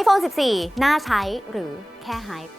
iPhone 14 น่าใช้หรือแค่ไฮป์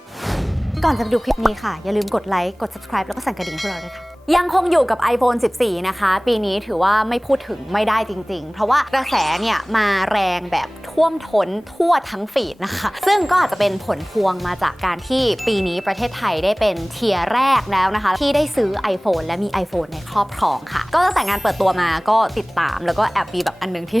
ก่อนจะไปดูคลิปนี้ค่ะ อย่าลืมกดไลค์ กด subscribe แล้วก็สั่นกระดิ่งพวกเราด้วยค่ะ ยังคงอยู่กับ iPhone 14 นะคะ ปีนี้ถือว่าไม่พูดถึงไม่ได้จริง ๆ เพราะว่ากระแสเนี่ยมาแรงแบบท่วมท้นทั่วทั้งฟีดนะคะ ซึ่งก็อาจจะเป็นผลพวงมาจากการที่ปีนี้ประเทศไทยได้เป็นเทียร์แรกแล้วนะคะ ที่ได้ซื้อ iPhone และมี iPhone ในครอบครองค่ะ ก็ตั้งแต่งานเปิดตัวมาก็ติดตามแล้วก็แอบมีแบบอันหนึงที่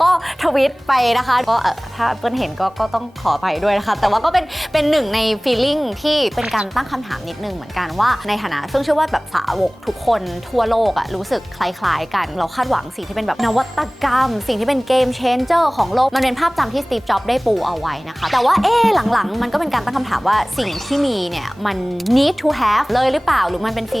ก็ทวิตไปนะคะก็เออถ้าเปิ้ลเห็นก็ก็ต้องขอไปด้วยนะคะ แต่ว่าก็เป็นเป็นหนึ่งในฟีลลิ่งที่เป็นการตั้งคำถามนิดนึงเหมือนกันว่าในฐานะซึ่งเชื่อว่าแบบสาวกทุกคนทั่วโลกอะรู้สึกคล้ายๆกัน เราคาดหวังสิ่งที่เป็นแบบนวัตกรรม สิ่งที่เป็นเกมเชนเจอร์ของโลก มันเป็นภาพจำที่สตีฟจ็อบได้ปูเอาไว้นะคะ แต่ว่าเอ๊หลังๆ มันก็เป็นการตั้งคำถามว่าสิ่งที่มีเนี่ย มัน need to have เลยหรือเปล่า หรือมันเป็นฟี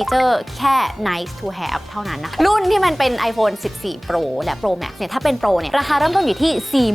เจอร์แค่ nice to have เท่านั้นนะคะรุ่นที่มันเป็น iPhone 14 Pro และ Pro Max เนี่ยถ้าเป็น Pro เนี่ยราคาเริ่มต้นอยู่ที่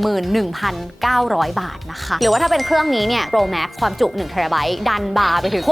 41,900 บาทนะคะ หรือว่าถ้าเป็นเครื่องนี้เนี่ย Pro Max ความจุ1 t b ดันบาร์ไปถึง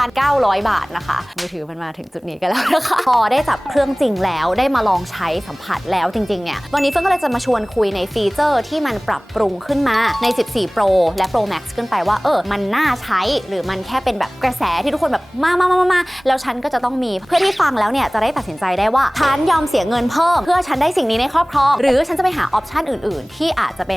66,900 บาทนะคะมือถือมันมาถึงจุดนี้กันแล้วนะคะ พอได้จับเครื่องจริงแล้วได้มาลองใช้สัมผัสแล้วจริงๆเนี่ยวันนี้เฟิร์นก็เลยจะมาชวนคุยในฟีเจอร์ที่มันปรับปรุงขึ้นมาใน 14 Pro และ Pro Max ขึ้นไปว่าเออมันน่าใช้หรือมันแค่เป็นแบบกระแสที่ทุกคนแบบมามามามามาแล้วฉันก็จะต้องมีเพื่อที่ฟังแล้วเนี่ยจะได้ตัดสินใจได้ว่าฉันยอมเสียเงินเพิ่ม เพื่อฉันได้สิ่งนี้ในครอบครองหรือฉันจะไปหาออปชันอื่น ๆ ที่อาจจะเป็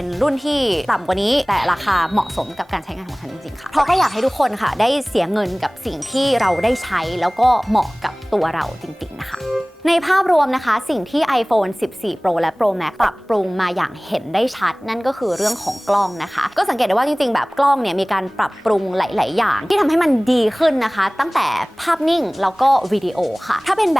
นรุ่นที่ต่ำกว่านี้ แต่ราคาเหมาะสมกับการใช้งานของฉันจริงๆค่ะเพราะก็อยากให้ทุกคนค่ะ ได้เสียเงินกับสิ่งที่เราได้ใช้แล้วก็เหมาะกับตัวเราจริงๆนะคะในภาพรวมนะคะ สิ่งที่ iPhone 14 Pro และ Pro Max ปรับปรุงมาอย่างเห็นได้ชัด นั่นก็คือเรื่องของกล้องนะคะ ก็สังเกตได้ว่าจริงๆ แบบกล้องเนี่ยมีการปรับปรุงหลาย ๆ อย่าง ที่ทำให้มันดีขึ้นนะคะ ตั้งแต่ภาพนิ่งแล้วก็วิดีโอค่ะ ถ้าเป็นแ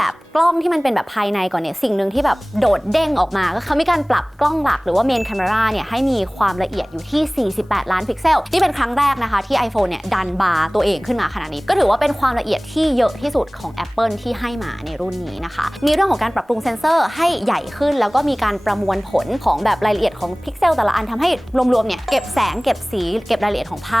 บบ กล้องที่มันเป็นแบบภายในก่อนเนี่ยสิ่งหนึ่งที่แบบโดดเด้งออกมา ก็คือมีการปรับกล้องหลักหรือว่าเมน c ค m e r a เนี่ยให้มีความละเอียดอยู่ที่ 48 ล้านพิกเซลที่เป็นครั้งแรกนะคะที่ iPhone เนี่ยดันบาร์ตัวเองขึ้นมาขนาดนี้ ก็ถือว่าเป็นความละเอียดที่เยอะที่สุดของ Apple ที่ให้มาในรุ่นนี้นะคะ มีเรื่องของการปรับปรุงเซนเซอร์ให้ใหญ่ขึ้น แล้วก็มีการประมวลผลของแบบรายละเอียดของพิกเซลแต่ละอันทำให้รวมๆเนี่ยเก็บแสงเก็บสีเก็บรายละเอียดของภา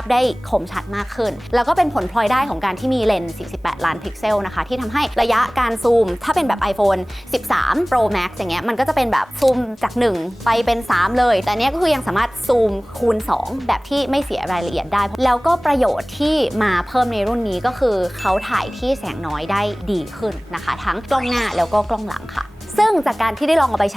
พได้คมชัดมากขึ้น แล้วก็เป็นผลพลอยได้ของการที่มีเลนส์ 48 ล้านพิกเซลนะคะที่ทำให้ระยะการซูมถ้าเป็นแบบ iPhone 13 Pro Max อย่างเงี้ยมันก็จะเป็นแบบซูมจาก 1 ไปเป็น 3 เลย แต่เนี้ยก็คือยังสามารถซูมคูณ 2 แบบที่ไม่เสียรายละเอียดได้ แล้วก็ประโยชน์ที่มาเพิ่มในรุ่นนี้ก็คือเขาถ่ายที่แสงน้อยได้ดีขึ้นนะคะ ทั้งกล้องหน้าแล้วก็กล้องหลังค่ะ ซึ่งจากการที่ได้ลองเอาไปใ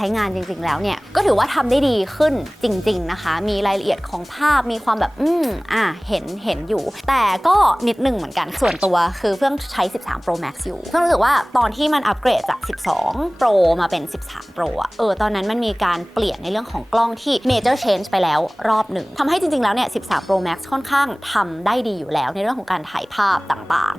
ช้งานจริง ๆ แล้วเนี่ย ก็ถือว่าทำได้ดีขึ้นจริง ๆ นะคะ มีรายละเอียดของภาพมีความแบบอืมอะเห็นเห็นอยู่ แต่ก็นิดหนึ่งเหมือนกันส่วนตัวคือเพิ่งใช้ 13 Pro Max อยู่เพิ่งรู้สึกว่าตอนที่มันอัปเกรดจาก 12 Pro มาเป็น 13 Pro อะเออตอนนั้นมันมีการเปลี่ยนในเรื่องของกล้องที่ major change ไปแล้วรอบหนึ่งทำให้จริง ๆ แล้วเนี่ย 13 Pro Max ค่อนข้างทำได้ดีอยู่แล้วในเรื่องของการถ่ายภาพต่าง ๆ เ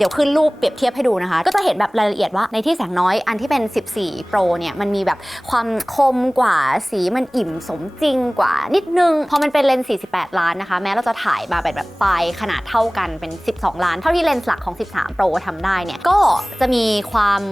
ดี๋ยวขึ้นรูปเปรียบเทียบให้ดูนะคะ ก็จะเห็นแบบรายละเอียดว่าในที่แสงน้อยอันที่เป็น 14 Pro เนี่ยมันมีแบบความคมกว่าสีมันอิ่มสมจริงกว่านิดนึง พอมันเป็นเลนส์48 ล้านนะคะ แม้เราจะถ่ายมาเป็นแบบไฟล์ขนาดเท่ากันเป็น 12 ล้าน เท่าที่เลนส์หลักของ 13 Pro ทำได้เนี่ย ก็จะมีความ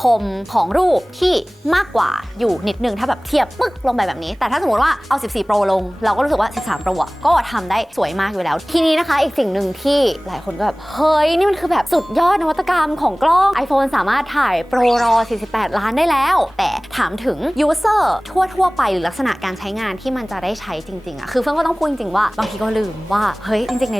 คมของรูปที่มากกว่าอยู่นิดนึง ถ้าแบบเทียบปึ๊กลงไปแบบนี้ แต่ถ้าสมมติว่าเอา 14 Pro ลง เราก็รู้สึกว่า 13 Pro ก็ทำได้สวยมากอยู่แล้ว ทีนี้นะคะ อีกสิ่งหนึ่งที่หลายคนก็แบบเฮ้ยนี่มันคือแบบสุดยอดนวัตกรรมของกล้อง iPhone สามารถถ่ายโปรรอ 48 ล้านได้แล้ว แต่ถามถึง user ทั่วทั่วๆ ไปหรือลักษณะการใช้งานที่มันจะได้ใช้จริงๆอะคือเฟื่องก็ต้องพูดจริงๆว่าบางทีก็ลืมว่าเฮ้ยจริงๆใน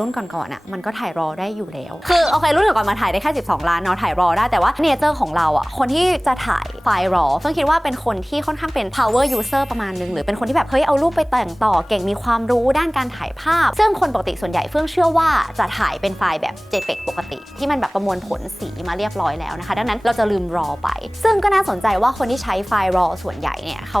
รุ่นก่อนๆอะมันก็ถ่ายรอได้อยู่แล้ว คือโอเครุ่นก่อนๆมาถ่ายได้แค่12 ล้านเนาะถ่ายรอได้แต่ว่าเนเจอร์ของเราอะคนที่จะถ่ายไฟล์รอเฟื่องคิดว่าเป็นคนที่ค่อนข้างเป็น power user ประมาณนึงหรือเป็นคนที่แบบเฮ้ยเอารูปไปแต่งต่อเก่งมีความรู้ด้านการถ่ายภาพ ซึ่งคนปกติส่วนใหญ่เฟื่องเชื่อว่าจะถ่ายเป็นไฟล์แบบ JPEG ปกติ ที่มันแบบประมวลผลสีมาเรียบร้อยแล้วนะคะ ดังนั้นเราจะลืมรอไป ซึ่งก็น่าสนใจว่าคนที่ใช้ไฟล์รอส่วนใหญ่เนี่ยเขา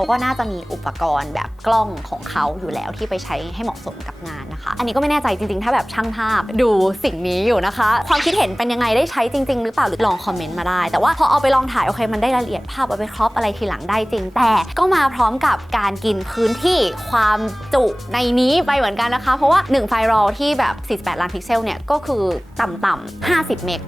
ก็น่าจะมีอุปกรณ์แบบกล้องของเขาอยู่แล้วที่ไปใช้ให้เหมาะสมกับงานนะคะ อันนี้ก็ไม่แน่ใจจริงๆ ถ้าแบบช่างภาพดูสิ่งนี้อยู่นะคะ ความคิดเห็นเป็นยังไงได้ใช้จริง ๆ หรือเปล่าหรือลองคอมเมนต์มาได้ แต่ว่าพอเอาไปลองถ่ายโอเคมันได้รายละเอียดภาพเอาไปครอปอะไรทีหลังได้จริง แต่ก็มาพร้อมกับการกินพื้นที่ความจุในนี้ไปเหมือนกันนะคะ เพราะว่า 1 ไฟล์รอที่แบบ 48 ล้านพิกเซลเนี่ยก็คือต่ำๆ50 เมก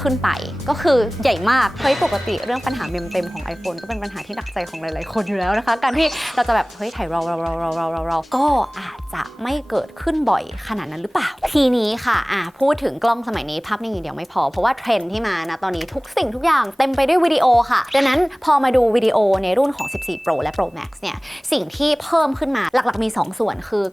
ขึ้นไป ก็คือใหญ่มากเฮ้ยปกติเรื่องปัญหาเมมเต็มของ iPhone ก็เป็นปัญหาที่หนักใจของหลาย ๆ คนอยู่แล้วนะคะ การที่เราจะแบบเฮ้ยถ่ายเราเราเราเราเราเราเราก็อาจจะไม่เกิดขึ้นบ่อยขนาดนั้นหรือเปล่า ทีนี้ค่ะอะพูดถึงกล้องสมัยนี้ภาพนิ่งอย่างเดียวไม่พอ เพราะว่าเทรนด์ที่มานะตอนนี้ทุกสิ่งทุกอย่างเต็มไปด้วยวิดีโอค่ะดังนั้นพอมาดูวิดีโอในรุ่นของ 14 Pro และ Pro Max เนี่ยสิ่งที่เพิ่มขึ้นมาหลัก ๆ มี 2 ส่วนคือ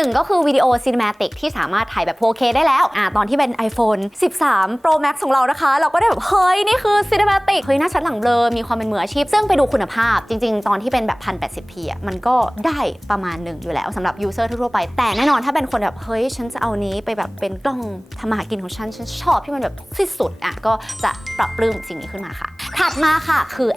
1 ก็คือวิดีโอซีน e ม a ติกที่สามารถถ่ายแบบ 4K ได้แล้วอะตอนที่เป็น iPhone 13 Pro Max ของเรานะคะ เราก็ได้แบบ เฮ้ย นี่คือซีน e ม a ติกเฮ้ย หน้าชัดหลังเบลอมีความเป็นมืออาชีพ ซึ่งไปดูคุณภาพจริง ๆ ตอนที่เป็นแบบ 1080p อะมันก็ได้ประมาณหนึ่งอยู่แล้วสำหรับยูเซอร์ทั่วๆไป แต่แน่นอนถ้าเป็นคนแบบเฮ้ยฉันจะเอานี้ไปแบบเป็นกล้องทำมาหากินของฉัน ฉันชอบที่มันแบบที่สุดอะก็จะปรับปรื้มสิ่งนี้ขึ้นมาค่ะ ถัดมาค่ะคือ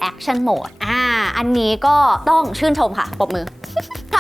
action mode อ่าอันนี้ก็ต้องชื่นชมค่ะปรบมือ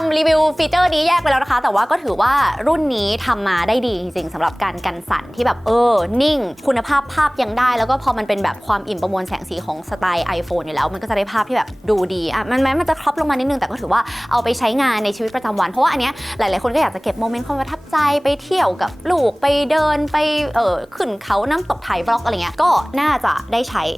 ำรีวิวฟีเจอร์นี้แยกไปแล้วนะคะ แต่ว่าก็ถือว่ารุ่นนี้ทำมาได้ดีจริงๆสำหรับการกันสั่นที่แบบเออ นิ่ง คุณภาพภาพยังได้ แล้วก็พอมันเป็นแบบความอิ่มประมวลแสงสีของสไตล์ iPhone อยู่แล้ว มันก็จะได้ภาพที่แบบดูดีอะมันแม้มันจะครอปลงมานิดนึงแต่ก็ถือว่าเอาไปใช้งานในชีวิตประจำวัน เพราะว่าอันเนี้ยหลายๆคนก็อยากจะเก็บโมเมนต์ความประทับใจไปเที่ยวกับลูกไปเดินไปเออขึ้นเขาน้ำตกถ่ายบล็อกอะไรเงี้ยก็น่าจะได้ใช้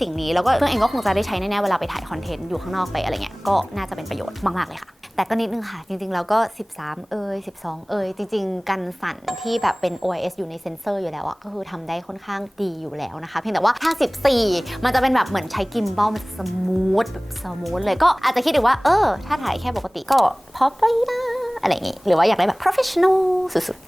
สิ่งนี้แล้วก็เพื่อนเองก็คงจะได้ใช้แน่ๆเวลาไปถ่ายคอนเทนต์อยู่ข้างนอกไปอะไรเงี้ยก็น่าจะเป็นประโยชน์มากๆเลยค่ะ แต่ก็นิดนึงค่ะ จริงๆ แล้วก็ 13 เอย12 เอยจริง ๆ กันสั่นที่แบบเป็น OIS อยู่ในเซนเซอร์อยู่แล้วอะก็คือทำได้ค่อนข้างดีอยู่แล้วนะคะ เพียงแต่ว่าถ้า14 มันจะเป็นแบบเหมือนใช้กิมบอลมันสมูทแบบสมูทเลยก็อาจจะคิดถึงว่าเออ ถ้าถ่ายแค่ปกติก็พอไปนะอะไรอย่างงี้ หรือว่าอยากได้แบบ professional สุด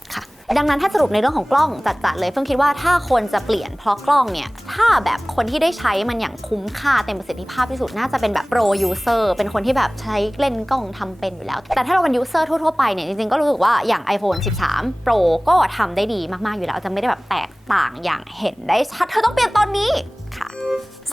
ๆ ค่ะ ดังนั้นถ้าสรุปในเรื่องของกล้องจัดๆเลยเพิ่งคิดว่าถ้าคนจะเปลี่ยนเพราะกล้องเนี่ย ถ้าแบบคนที่ได้ใช้มันอย่างคุ้มค่าเต็มประสิทธิภาพที่สุดน่าจะเป็นแบบโปรยูเซอร์เป็นคนที่แบบใช้เล่นกล้องทำเป็นอยู่แล้ว แต่ถ้าเราเป็นยูเซอร์ทั่วๆไปเนี่ยจริงๆก็รู้สึกว่าอย่าง iPhone 13 Pro ก็ทำได้ดีมากๆอยู่แล้วจะไม่ได้แบบแตกต่างอย่างเห็นได้ชัดเธอต้องเปลี่ยนตอนนี้ ค่ะ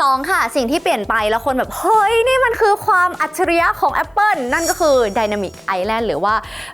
สองค่ะ สิ่งที่เปลี่ยนไปแล้วคนแบบ เฮ้ย นี่มันคือความอัจฉริยะของ Apple นั่นก็คือ Dynamic Island หรือว่า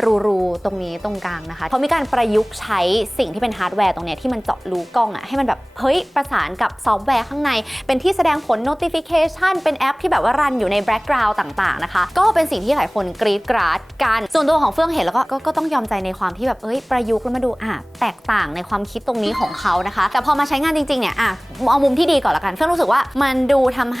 รูรูตรงนี้ตรงกลางนะคะเขามีการประยุกต์ใช้สิ่งที่เป็นฮาร์ดแวร์ตรงเนี้ยที่มันเจาะรูกล้องอะให้มันแบบ เฮ้ย ประสานกับซอฟต์แวร์ข้างใน เป็นที่แสดงผล notification เป็นแอปที่แบบว่ารันอยู่ใน background ต่างๆนะคะ ก็เป็นสิ่งที่หลายคนกรี๊ดกราดกัน ส่วนตัวของเฟื่องเห็นแล้วก็ก็ก็ต้องยอมใจในความที่แบบเอ้ยประยุกต์แล้วมาดูอะแตกต่างในความคิดตรงนี้ของเขานะคะ แต่พอมาใช้งานจริงๆเนี่ยอะเอามุมที่ดีก่อนละกันเฟื่องรู้สึกว่ามันดูทำใ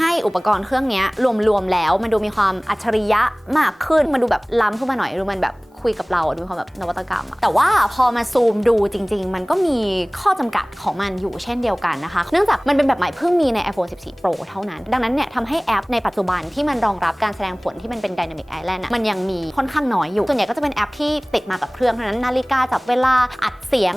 ห้อุปกรณ์เครื่องเนี้ยรวมๆแล้ว มันดูมีความอัจฉริยะมากขึ้นมันดูแบบล้ำขึ้นมาหน่อยดูมันแบบ คุยกับเราดูมีความแบบนวัตกรรม แต่ว่าพอมาซูมดูจริง ๆ มันก็มีข้อจำกัดของมันอยู่เช่นเดียวกันนะคะ เนื่องจากมันเป็นแบบใหม่เพิ่งมีใน iPhone 14 Pro เท่านั้น ดังนั้นเนี่ยทำให้แอปในปัจจุบันที่มันรองรับการแสดงผลที่มันเป็น Dynamic Island มันยังมีค่อนข้างน้อยอยู่ ส่วนใหญ่ก็จะเป็นแอปที่ติดมากับเครื่องเท่านั้นนาฬิกาจับเวลาอัดเสียง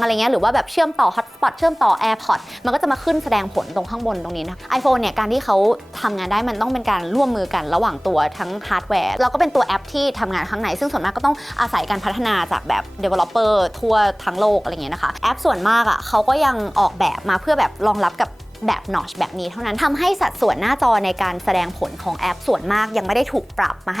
อะไรเงี้ยหรือว่าแบบเชื่อมต่อ Hotspot เชื่อมต่อ AirPods มันก็จะมาขึ้นแสดงผลตรงข้างบนตรงนี้นะ iPhone เนี่ยการที่เขาทำงานได้มันต้องเป็นการร่วมมือกันระหว่างตัวทั้งฮาร์ดแวร์แล้วก็เป็นตัวแอปที่ทำงานข้างในซึ่งส่วนมากก็ต้องอาศัยการพัฒนาจากแบบ developer ทั่วทั้งโลกอะไรเงี้ยนะคะ แอปส่วนมากอะเขาก็ยังออกแบบมาเพื่อแบบรองรับกับ แบบนอชแบบนี้เท่านั้นทำให้สัดส่วนหน้าจอในการแสดงผลของแอปส่วนมากยังไม่ได้ถูกปรับมาใ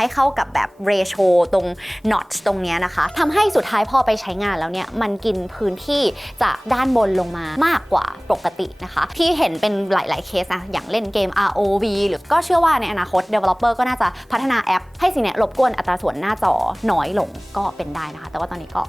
ห้เข้ากับแบบเรโชตรง notch ตรงเนี้ยนะคะทำให้สุดท้ายพอไปใช้งานแล้วเนี่ยมันกินพื้นที่จากด้านบนลงมามากกว่าปกตินะคะ ที่เห็นเป็นหลาย ๆ เคสนะอย่างเล่นเกม ROV หรือก็เชื่อว่าในอนาคต developer ก็น่าจะพัฒนาแอป ให้สิ่งนี้รบกวนอัตราส่วนหน้าจอน้อยลงก็เป็นได้นะคะ แต่ว่าตอนนี้ก็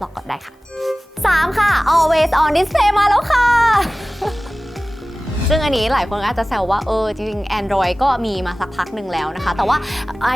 รอก่อนได้ค่ะ 3 ค่ะ always on display มาแล้วค่ะ ซึ่งอันนี้หลายคนอาจจะแซวว่าเออจริงๆ Android ก็มีมาสักพักหนึ่งแล้วนะคะ แต่ว่า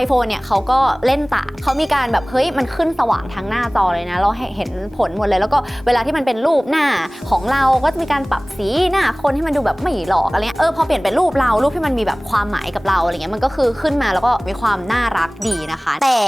iPhone เนี่ยเขาก็เล่นต่าเขามีการแบบเฮ้ยมันขึ้นสว่างทั้งหน้าจอเลยนะ เราเห็นผลหมดเลย แล้วก็เวลาที่มันเป็นรูปหน้าของเราก็จะมีการปรับสีหน้าคนให้มันดูแบบไม่หลอกอะไรเงี้ยเออพอเปลี่ยนเป็นรูปเรารูปที่มันมีแบบความหมายกับเราอะไรเงี้ยมันก็คือขึ้นมาแล้วก็มีความน่ารักดีนะคะ แต่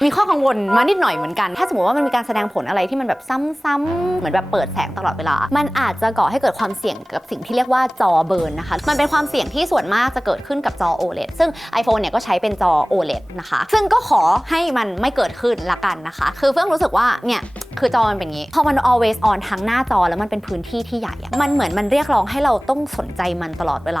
มีข้อกังวลมานิดหน่อยเหมือนกัน ถ้าสมมติว่ามันมีการแสดงผลอะไรที่มันแบบซ้ำๆเหมือนแบบเปิดแสงตลอดเวลา มันอาจจะก่อให้เกิดความเสี่ยงกับสิ่งที่เรียกว่าจอเบร์นนะคะ มันเป็นความเสี่ยงที่ส่วนมากจะเกิดขึ้นกับจอ OLED ซึ่ง iPhone เนี่ยก็ใช้เป็นจอ OLED นะคะ ซึ่งก็ขอให้มันไม่เกิดขึ้นละกันนะคะ คือเฟื่องรู้สึกว่าเนี่ยคือจอมันเป็นอย่างนี้ พอมัน always on ทั้งหน้าจอแล้วมันเป็นพื้นที่ที่ใหญ่อะมันเหมือนมันเรียกร้องให้เราต้องสนใจมันตลอดเวล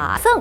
า ซึ่ง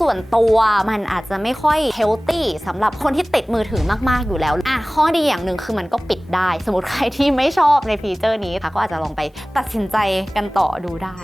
ส่วนตัวมันอาจจะไม่ค่อย healthy สำหรับคนที่ติดมือถือมาก ๆ อยู่แล้ว อะ ข้อดีอย่างหนึ่งคือมันก็ปิดได้ สมมติใครที่ไม่ชอบในฟีเจอร์นี้ค่ะ ก็อาจจะลองไปตัดสินใจกันต่อดูได้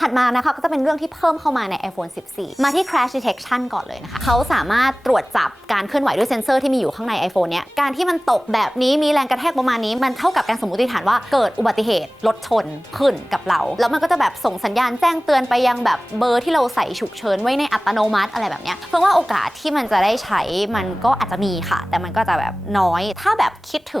ถัดมานะคะก็จะเป็นเรื่องที่เพิ่มเข้ามาใน iPhone 14 มาที่ crash detection ก่อนเลยนะคะเขาสามารถตรวจจับการเคลื่อนไหวด้วยเซ็นเซอร์ที่มีอยู่ข้างใน iPhone เนี้ยการที่มันตกแบบนี้มีแรงกระแทกประมาณนี้ มันเท่ากับการสมมติฐานว่าเกิดอุบัติเหตุรถชนขึ้นกับเรา แล้วมันก็จะแบบส่งสัญญาณแจ้งเตือนไปยังแบบเบอร์ที่เราใส่ฉุกเฉินไว้ในอัตโนมัติอะไรแบบเนี้ยเพราะว่าโอกาสที่มันจะได้ใช้มันก็อาจจะมีค่ะ แต่มันก็จะแบบน้อย ถ้าแบบคิดถึ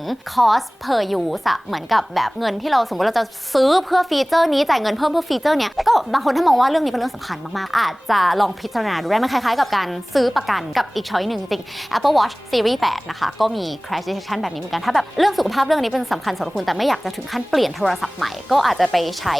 ง cost per use เหมือนกับแบบเงินที่เราสมมติเราจะซื้อเพื่อฟีเจอร์นี้จ่ายเงินเพิ่มเพื่อฟีเจอร์เนี้ยก็บางคนถ้ามองว่าเรื่องนี้เป็นเรื่องสำคัญมากๆ อาจจะลองพิจารณาดูได้มันคล้ายๆ กับการซื้อประกันกับอีกช้อยหนึ่งจริง Apple Watch Series 8 นะคะ ก็มี crash detection แบบนี้เหมือนกัน ถ้าแบบเรื่องสุขภาพเรื่องนี้เป็นสำคัญสำหรับคุณแต่ไม่อยากจะถึงขั้นเปลี่ยนโทรศัพท์ใหม่ ก็อาจจะไปใช้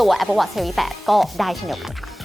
ตัว Apple Watch Series 8 ก็ได้เช่นเดียวกันค่ะ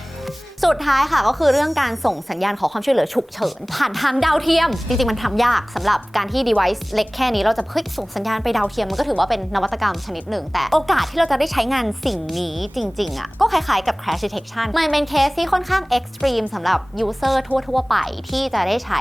สุดท้ายค่ะก็คือเรื่องการส่งสัญญาณขอความช่วยเหลือฉุกเฉิน ผ่านทางดาวเทียม จริงๆ มันทำยากสำหรับการที่ device เล็กแค่นี้เราจะเฮ้ยส่งสัญญาณไปดาวเทียมมันก็ถือว่าเป็นนวัตกรรมชนิดหนึ่ง แต่โอกาสที่เราจะได้ใช้งานสิ่งนี้จริงๆอะก็คล้ายๆกับ crash detection มันเป็นเคสที่ค่อนข้าง extreme สำหรับ user ทั่วๆ ไปที่จะได้ใช้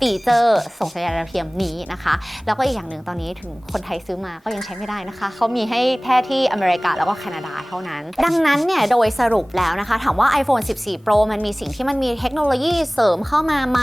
ฟีเจอร์ส่งสัญญาณดาวเทียมนี้นะคะ แล้วก็อีกอย่างหนึ่งตอนนี้ถึงคนไทยซื้อมาก็ยังใช้ไม่ได้นะคะเขามีให้แค่ที่อเมริกาแล้วก็แคนาดาเท่านั้น ดังนั้นเนี่ยโดยสรุปแล้วนะคะถามว่า iPhone 14 Pro มันมีสิ่งที่มันมีเทคโนโลยีเสริมเข้ามาไหม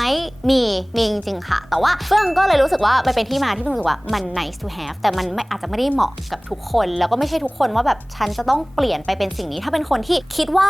มีมีจริงๆค่ะ แต่ว่าเฟื่องก็เลยรู้สึกว่ามันเป็นที่มาที่เฟื่องรู้สึกว่ามัน nice to have แต่มันไม่อาจจะไม่ได้เหมาะกับทุกคน แล้วก็ไม่ใช่ทุกคนว่าแบบฉันจะต้องเปลี่ยนไปเป็นสิ่งนี้ถ้าเป็นคนที่คิดว่า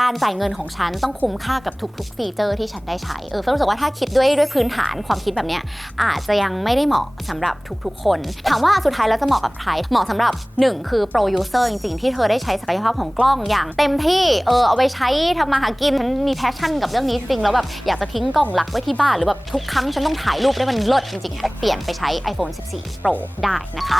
การจ่ายเงินของฉันต้องคุ้มค่ากับทุกๆฟีเจอร์ที่ฉันได้ใช้เออเฟื่องรู้สึกว่าถ้าคิดด้วยด้วยพื้นฐานความคิดแบบเนี้ยอาจจะยังไม่ได้เหมาะสำหรับทุกๆ คนถามว่าสุดท้ายแล้วจะเหมาะกับใครเหมาะสำหรับ 1 คือ pro user จริงๆที่เธอได้ใช้ศักยภาพของกล้องอย่าง เต็มที่เออเอาไปใช้ทำมาหากินฉันมีแพชชั่นกับเรื่องนี้จริงๆแล้วแบบอยากจะทิ้งกล้องหลักไว้ที่บ้านหรือแบบทุกครั้งฉันต้องถ่ายรูปได้มันเลิศจริงๆเปลี่ยนไปใช้ iPhone 14 Pro ได้นะคะ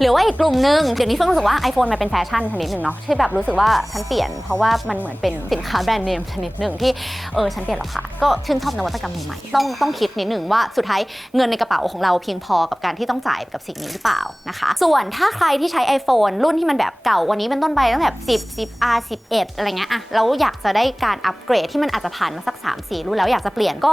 หรือว่าอีกกลุ่มหนึ่งเดี๋ยวนี้เพิ่งรู้สึกว่า iPhone มันเป็นแฟชั่นชนิดหนึ่งเนาะที่แบบรู้สึกว่าฉันเปลี่ยนเพราะว่ามันเหมือนเป็นสินค้าแบรนด์เนมชนิดหนึ่งที่เออฉันเปลี่ยนแล้วค่ะก็ชื่นชอบนวัตกรรมใหม่ๆต้องต้องคิดนิดหนึ่งว่าสุดท้ายเงินในกระเป๋าของเราเพียงพอกับการที่ต้องจ่ายกับสิ่งนี้หรือเปล่านะคะ ส่วนถ้าใครที่ใช้ iPhone รุ่นที่มันแบบเก่าวันนี้เป็นต้นไปตั้งแต่10 10 R 11 อะไรเงี้ยอะแล้วอยากจะได้การอัปเกรดที่มันอาจจะผ่านมาสัก 3 4 รุ่นแล้วอยากจะเปลี่ยนก็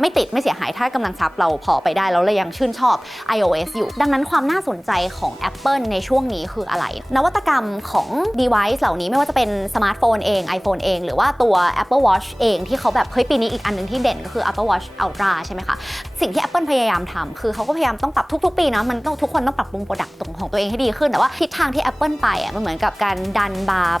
ไม่ติดไม่เสียหายถ้ากำลังทรัพย์เราพอไปได้แล้วเรายังชื่นชอบ iOS อยู่ ดังนั้นความน่าสนใจของ Apple ในช่วงนี้คืออะไร นวัตกรรมของ device เหล่านี้ไม่ว่าจะเป็นสมาร์ทโฟนเอง iPhone เอง หรือว่าตัว Apple Watch เองที่เขาแบบเฮ้ยปีนี้อีกอันหนึงที่เด่นก็คือ Apple Watch Ultra ใช่ไหมคะสิ่งที่ Apple พยายามทำคือเขาก็พยายามต้องปรับทุก ๆ ปีนะมันต้องทุกคนต้องปรับปรุงโปรดักต์ของตัวเองให้ดีขึ้นแต่ว่าทิศทางที่ Apple ไปอะมันเหมือนกับการดันบาร์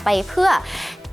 ไปเพื่อ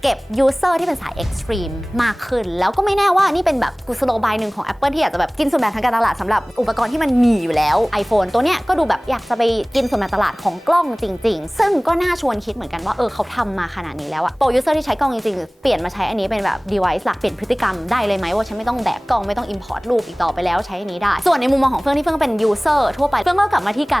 เก็บยูเซอร์ที่เป็นสายเอ็กซ์ตรีมมากขึ้น แล้วก็ไม่แน่ว่านี่เป็นแบบกุศโลบายหนึ่งของ Apple ที่อยากจะแบบกินส่วนแบ่งทางการตลาดสำหรับอุปกรณ์ที่มันมีอยู่แล้ว iPhone ตัวเนี้ยก็ดูแบบอยากจะไปกินส่วนแบ่งตลาดของกล้องจริง ๆ ซึ่งก็น่าชวนคิดเหมือนกันว่าเออเขาทำมาขนาดนี้แล้วอะโปรยูเซอร์ที่ใช้กล้องจริงๆเปลี่ยนมาใช้อันนี้เป็นแบบ device หลักเปลี่ยนพฤติกรรมได้เลยไหมว่าฉันไม่ต้องแบกกล้องไม่ต้อง import รูปอีกต่อไปแล้วใช้อันนี้ได้ ส่วนในมุมมองของเฟื่องที่เฟื่องเป็น user ทั่วไปเฟื่องก็กลับมาที่กา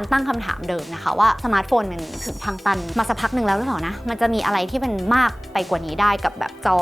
รตั้งคำถามเดิมนะคะว่าสมาร์ทโฟนมันถึงทางตันมาสักพักหนึ่งแล้วหรือเปล่านะมันจะมีอะไรที่มันมากไปกว่านี้ได้กับแบบจอ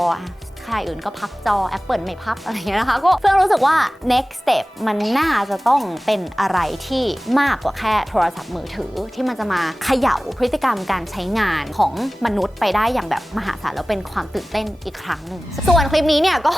ใครอื่นก็พับจอ Apple ไม่พับอะไรอย่างเงี้ยนะคะก็เพื่อรู้สึกว่า next step มันน่าจะต้องเป็นอะไรที่มากกว่าแค่โทรศัพท์มือถือที่มันจะมาเขย่าพฤติกรรมการใช้งานของมนุษย์ไปได้อย่างแบบมหาศาลแล้วเป็นความตื่นเต้นอีกครั้งหนึ่งส่วนคลิปนี้เนี่ยก็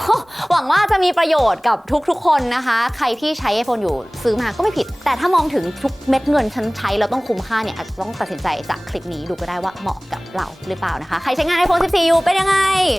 หวังว่าจะมีประโยชน์กับทุกๆ คนนะคะ ใครที่ใช้ iPhone อยู่ซื้อมาก็ไม่ผิด แต่ถ้ามองถึงทุกเม็ดเงินฉันใช้แล้วต้องคุ้มค่าเนี่ยอาจจะต้องตัดสินใจจากคลิปนี้ดูก็ได้ว่าเหมาะกับเราหรือเปล่านะคะ ใครใช้งาน iPhone 14อยู่เป็นยังไง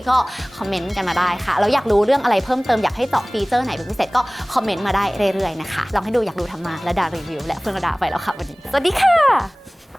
ก็คอมเมนต์กกันมาได้ค่ะ แล้วอยากรู้เรื่องอะไรเพิ่มเติมอยากให้เจาะฟีเจอร์ไหนเป็นพิเศษก็คอมเมนต์มาได้เรื่อยๆนะคะ ลองให้ดูอยากดูทำมาและดารีวิวและเฟื่องระดาไปแล้วค่ะวันนี้ สวัสดีค่ะ